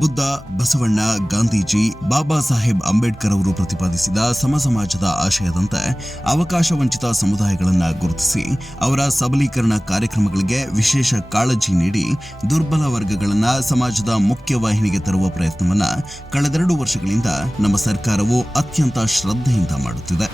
ಬುದ್ಧ, ಬಸವಣ್ಣ, ಗಾಂಧೀಜಿ, ಬಾಬಾ ಸಾಹೇಬ್ ಅಂಬೇಡ್ಕರ್ ಅವರು ಪ್ರತಿಪಾದಿಸಿದ ಸಮ ಸಮಾಜದ ಆಶಯದಂತೆ ಅವಕಾಶ ವಂಚಿತ ಸಮುದಾಯಗಳನ್ನು ಗುರುತಿಸಿ ಅವರ ಸಬಲೀಕರಣ ಕಾರ್ಯಕ್ರಮಗಳಿಗೆ ವಿಶೇಷ ಕಾಳಜಿ ನೀಡಿ ದುರ್ಬಲ ವರ್ಗಗಳನ್ನು ಸಮಾಜದ ಮುಖ್ಯವಾಹಿನಿಗೆ ತರುವ ಪ್ರಯತ್ನವನ್ನು ಕಳೆದೆರಡು ವರ್ಷಗಳಿಂದ ನಮ್ಮ ಸರ್ಕಾರವು ಅತ್ಯಂತ ಶ್ರದ್ಧೆಯಿಂದ ಮಾಡುತ್ತಿದೆ.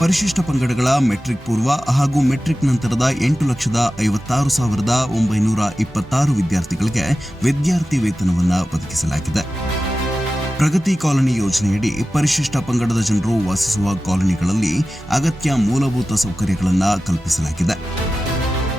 ಪರಿಶಿಷ್ಟ ಪಂಗಡಗಳ ಮೆಟ್ರಿಕ್ ಪೂರ್ವ ಹಾಗೂ ಮೆಟ್ರಿಕ್ ನಂತರದ ಎಂಟು ಲಕ್ಷದ ಐವತ್ತಾರು ಸಾವಿರದ ಒಂಬೈನೂರ ಇಪ್ಪತ್ತಾರು ವಿದ್ಯಾರ್ಥಿಗಳಿಗೆ ವಿದ್ಯಾರ್ಥಿ ವೇತನವನ್ನು ಒದಗಿಸಲಾಗಿದೆ. ಪ್ರಗತಿ ಕಾಲನಿ ಯೋಜನೆಯಡಿ ಪರಿಶಿಷ್ಟ ಪಂಗಡದ ಜನರು ವಾಸಿಸುವ ಕಾಲನಿಗಳಲ್ಲಿ ಅಗತ್ಯ ಮೂಲಭೂತ ಸೌಕರ್ಯಗಳನ್ನು ಕಲ್ಪಿಸಲಾಗಿದೆ.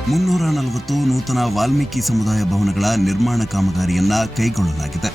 ಮುನ್ನೂರ ನಲವತ್ತು ನೂತನ ವಾಲ್ಮೀಕಿ ಸಮುದಾಯ ಭವನಗಳ ನಿರ್ಮಾಣ ಕಾಮಗಾರಿಯನ್ನು ಕೈಗೊಳ್ಳಲಾಗಿದೆ.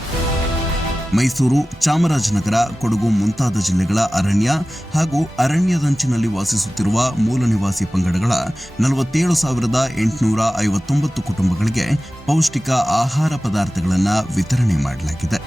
ಮೈಸೂರು, ಚಾಮರಾಜನಗರ, ಕೊಡಗು ಮುಂತಾದ ಜಿಲ್ಲೆಗಳ ಅರಣ್ಯ ಹಾಗೂ ಅರಣ್ಯದಂಚಿನಲ್ಲಿ ವಾಸಿಸುತ್ತಿರುವ ಮೂಲ ನಿವಾಸಿ ಪಂಗಡಗಳ ನಲವತ್ತೇಳು ಸಾವಿರದ ಎಂಟುನೂರ ಐವತ್ತೊಂಬತ್ತು ಕುಟುಂಬಗಳಿಗೆ ಪೌಷ್ಟಿಕ ಆಹಾರ ಪದಾರ್ಥಗಳನ್ನು ವಿತರಣೆ ಮಾಡಲಾಗಿದೆ.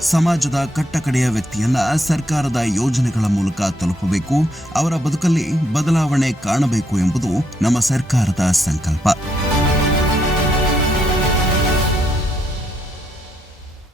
ಸಮಾಜದ ಕಟ್ಟಕಡೆಯ ವ್ಯಕ್ತಿಯನ್ನ ಸರ್ಕಾರದ ಯೋಜನೆಗಳ ಮೂಲಕ ತಲುಪಬೇಕು, ಅವರ ಬದುಕಲ್ಲಿ ಬದಲಾವಣೆ ಕಾಣಬೇಕು ಎಂಬುದು ನಮ್ಮ ಸರ್ಕಾರದ ಸಂಕಲ್ಪ.